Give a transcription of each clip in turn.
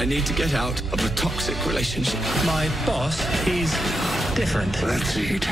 I need to get out of a toxic relationship. My boss, is different. That's it.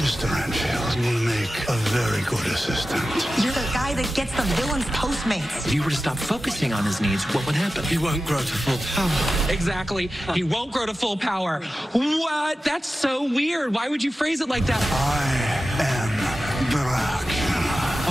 Mr. Renfield, you'll make a very good assistant. You're the guy that gets the villain's Postmates. If you were to stop focusing on his needs, what would happen? He won't grow to full power. Exactly. He won't grow to full power. What? That's so weird. Why would you phrase it like that? I am Dracula.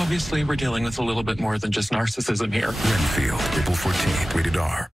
Obviously, we're dealing with a little bit more than just narcissism here. Renfield, April 14th, rated R.